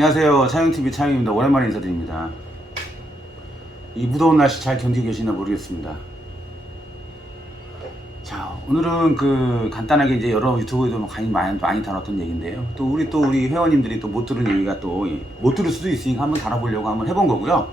안녕하세요. 차영TV 차영입니다. 오랜만에 인사드립니다. 이 무더운 날씨 잘 견디고 계시나 모르겠습니다. 자, 오늘은 그 간단하게 이제 여러 유튜브에도 많이, 많이, 많이 다뤘던 얘기인데요. 또 우리 또 우리 회원님들이 또 못 들은 얘기가 또 못 들을 수도 있으니까 한번 다뤄보려고 한번 해본 거고요.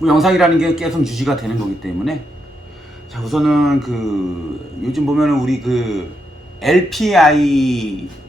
뭐 영상이라는 게 계속 유지가 되는 거기 때문에 자 우선은 그 요즘 보면은 우리 그 LPI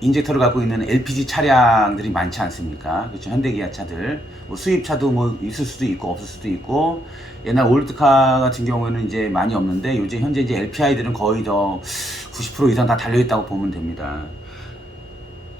인젝터를 갖고 있는 LPG 차량들이 많지 않습니까? 그렇죠. 현대기아 차들 뭐 수입차도 뭐 있을 수도 있고 없을 수도 있고 옛날 올드카 같은 경우에는 이제 많이 없는데 요즘 현재 이제 LPI들은 거의 더 90% 이상 다 달려 있다고 보면 됩니다.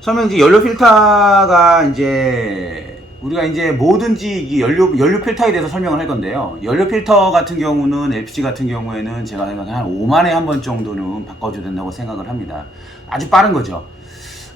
처음에 이제 연료 필터가 이제 우리가 이제 뭐든지 이 연료 연료 필터에 대해서 설명을 할 건데요. 연료 필터 같은 경우는 LPG 같은 경우에는 제가 생각에 한 5만에 한 번 정도는 바꿔줘야 된다고 생각을 합니다. 아주 빠른 거죠.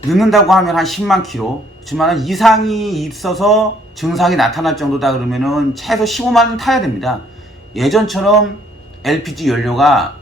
늦는다고 하면 한 10만 킬로. 그렇지만 이상이 있어서 증상이 나타날 정도다 그러면은 최소 15만은 타야 됩니다. 예전처럼 LPG 연료가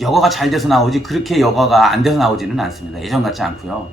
여과가 잘 돼서 나오지 그렇게 여과가 안 돼서 나오지는 않습니다. 예전 같지 않고요.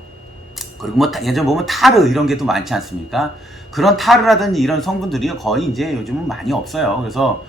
그리고 뭐 타- 예전 보면 타르 이런 게 또 많지 않습니까? 그런 타르라든지 이런 성분들이 거의 이제 요즘은 많이 없어요. 그래서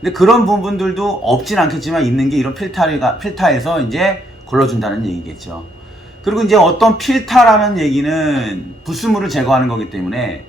근데 그런 부분들도 없진 않겠지만 있는 게 이런 필터가 필터에서 이제 걸러준다는 얘기겠죠. 그리고 이제 어떤 필터라는 얘기는 불순물을 제거하는 거기 때문에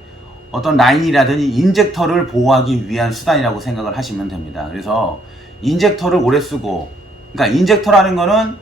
어떤 라인이라든지 인젝터를 보호하기 위한 수단이라고 생각을 하시면 됩니다. 그래서 인젝터를 오래 쓰고, 그러니까 인젝터라는 거는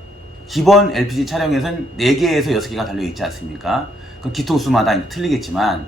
기본 LPG 차량에서는 4개에서 6개가 달려 있지 않습니까? 그 기통수마다 틀리겠지만,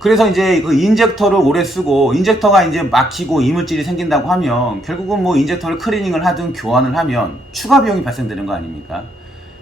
그래서 이제 그 인젝터를 오래 쓰고, 인젝터가 이제 막히고 이물질이 생긴다고 하면, 결국은 뭐 인젝터를 클리닝을 하든 교환을 하면 추가 비용이 발생되는 거 아닙니까?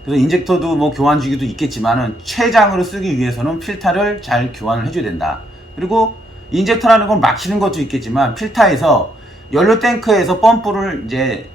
그래서 인젝터도 뭐 교환 주기도 있겠지만은 최장으로 쓰기 위해서는 필터를 잘 교환을 해줘야 된다. 그리고 인젝터라는 건 막히는 것도 있겠지만 필터에서 연료 탱크에서 펌프를 이제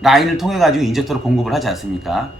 라인을 통해 가지고 인젝터를 공급을 하지 않습니까?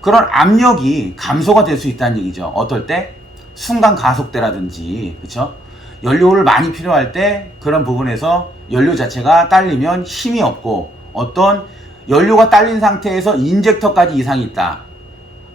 그런 압력이 감소가 될 수 있다는 얘기죠. 어떨 때 순간 가속대라든지 그렇죠? 연료를 많이 필요할 때 그런 부분에서 연료 자체가 딸리면 힘이 없고 어떤 연료가 딸린 상태에서 인젝터까지 이상이 있다.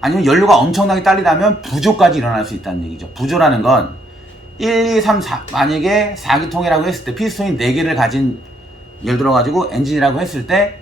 아니면 연료가 엄청나게 딸리다면 부조까지 일어날 수 있다는 얘기죠. 부조라는 건 1, 2, 3, 4. 만약에 4기통이라고 했을 때 피스톤이 4개를 가진 예를 들어 가지고 엔진이라고 했을 때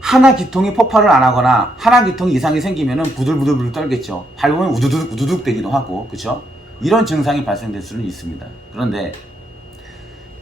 하나 기통이 폭발을 안 하거나 하나 기통이 이상이 생기면은 부들부들부들 떨겠죠. 밟으면 우두둑 우두둑 되기도 하고 그렇죠? 이런 증상이 발생될 수는 있습니다. 그런데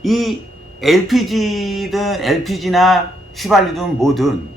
이 LPG든 LPG나 휘발유든 뭐든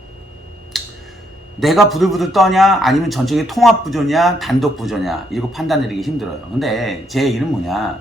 내가 부들부들 떠냐 아니면 전체적인 통합 부조냐 단독 부조냐 이거 판단 내리기 힘들어요. 근데 제 얘기는 뭐냐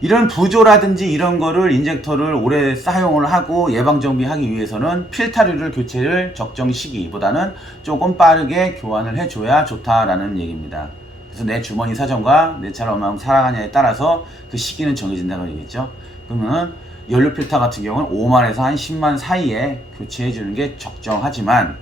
이런 부조라든지 이런 거를 인젝터를 오래 사용을 하고 예방 정비하기 위해서는 필터류를 교체를 적정 시기보다는 조금 빠르게 교환을 해줘야 좋다라는 얘기입니다. 그래서 내 주머니 사정과 내 차를 얼마나 사랑하냐에 따라서 그 시기는 정해진다고 얘기했죠. 그러면 연료 필터 같은 경우는 5만에서 한 10만 사이에 교체해 주는 게 적정하지만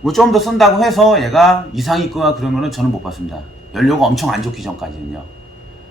뭐 좀 더 쓴다고 해서 얘가 이상이 있거나 그러면은 저는 못 봤습니다. 연료가 엄청 안 좋기 전까지는요.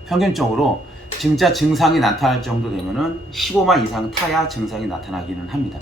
평균적으로 진짜 증상이 나타날 정도 되면은 15만 이상 타야 증상이 나타나기는 합니다.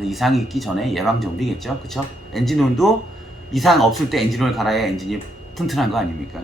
이상이 있기 전에 예방 정비겠죠, 그렇죠? 엔진 온도 이상 없을 때 엔진을 갈아야 엔진이 튼튼한 거 아닙니까?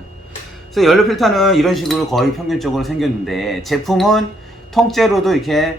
그래서 연료 필터는 이런 식으로 거의 평균적으로 생겼는데 제품은 통째로도 이렇게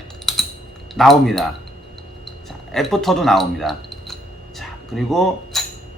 나옵니다. 자, 애프터도 나옵니다. 자, 그리고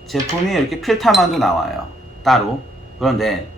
제품이 이렇게 필터만도 나와요. 따로. 그런데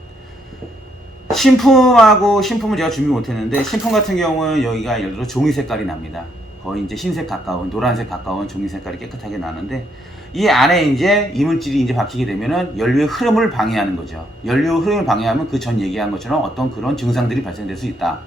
신품하고 신품은 제가 준비 못했는데 신품 같은 경우는 여기가 예를 들어 종이 색깔이 납니다. 거의 이제 흰색 가까운 노란색 가까운 종이 색깔이 깨끗하게 나는데 이 안에 이제 이물질이 이제 박히게 되면은 연료의 흐름을 방해하는 거죠. 연료 흐름을 방해하면 그 전 얘기한 것처럼 어떤 그런 증상들이 발생될 수 있다.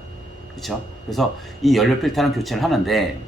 그렇죠? 그래서 이 연료 필터는 교체를 하는데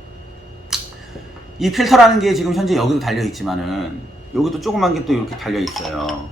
이 필터라는 게 지금 현재 여기도 달려 있지만은 여기도 조그만 게 또 이렇게 달려 있어요.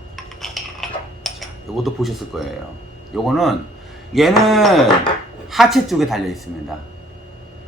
요것도 보셨을 거예요. 요거는 얘는 하체 쪽에 달려 있습니다.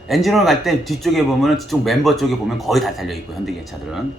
엔진을 갈 때 뒤쪽에 보면은 뒤쪽 멤버 쪽에 보면 거의 다 달려 있고 현대기차들은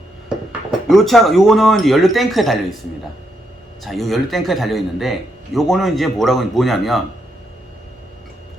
요차 요거는 연료 탱크에 달려 있습니다. 자, 요 연료 탱크에 달려 있는데 요거는 이제 뭐라고 뭐냐면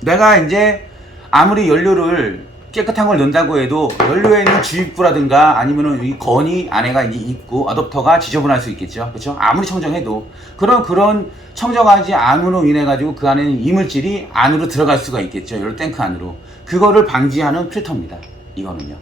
내가 이제 아무리 연료를 깨끗한 걸 넣는다고 해도 연료에 있는 주입구라든가 아니면은 이 건이 안에가 이제 있고 어댑터가 지저분할 수 있겠죠. 그렇죠? 아무리 청정해도 그런 그런 청정하지 않음으로 인해 가지고 그 안에는 이물질이 안으로 들어갈 수가 있겠죠. 연료 탱크 안으로. 그거를 방지하는 필터입니다. 이거는요.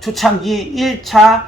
초창기 1차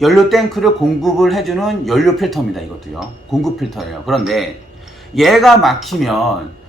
연료 탱크를 공급을 해주는 연료 필터입니다. 이것도요. 공급 필터예요. 그런데 얘가 막히면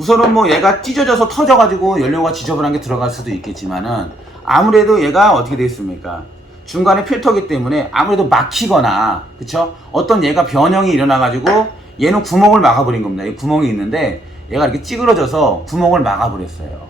우선은 뭐 얘가 찢어져서 터져가지고 연료가 지저분한 게 들어갈 수도 있겠지만은 아무래도 얘가 어떻게 되어 있습니까? 중간에 필터기 때문에 아무래도 막히거나 그쵸? 어떤 얘가 변형이 일어나가지고 얘는 구멍을 막아버린 겁니다. 이 구멍이 있는데 얘가 이렇게 찌그러져서 구멍을 막아버렸어요.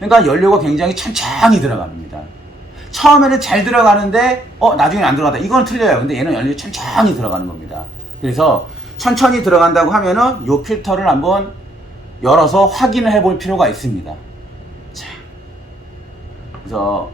그러니까 연료가 굉장히 천천히 들어갑니다. 처음에는 잘 들어가는데 어 나중에 안 들어가다 이건 틀려요 근데 얘는 연료 천천히 들어가는 겁니다 그래서 천천히 들어간다고 하면은 요 필터를 한번 열어서 확인을 해볼 필요가 있습니다 자 그래서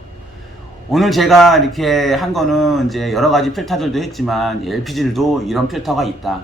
오늘 제가 이렇게 한 거는 이제 여러 가지 필터들도 했지만 LPG들도 이런 필터가 있다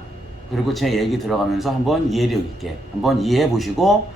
그리고 제 얘기 들어가면서 한번 이해력 있게 한번 이해해 보시고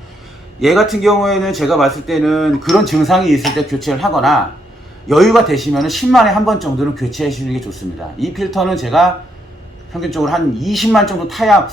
얘 같은 경우에는 제가 봤을 때는 그런 증상이 있을 때 교체를 하거나 여유가 되시면 10만에 한 번 정도는 교체해 주시는 게 좋습니다. 이 필터는 제가 평균적으로 한 20만 정도 타야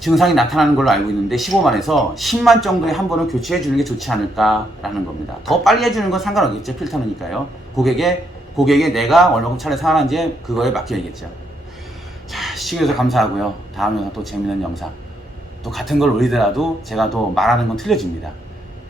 증상이 나타나는 걸로 알고 있는데 15만에서 10만 정도에 한 번은 교체해 주는 게 좋지 않을까라는 겁니다. 더 빨리 해주는 건 상관없겠죠. 필터니까요. 고객의 고객에 내가 얼마큼 차를 사는지 그거에 맡겨야겠죠. 자, 시청해주셔서 감사하고요. 다음 영상 또 재밌는 영상 또 같은 걸 올리더라도 제가 또 말하는 건 틀려집니다.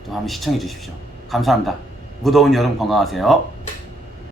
또 한번 시청해 주십시오. 감사합니다. 무더운 여름 건강하세요.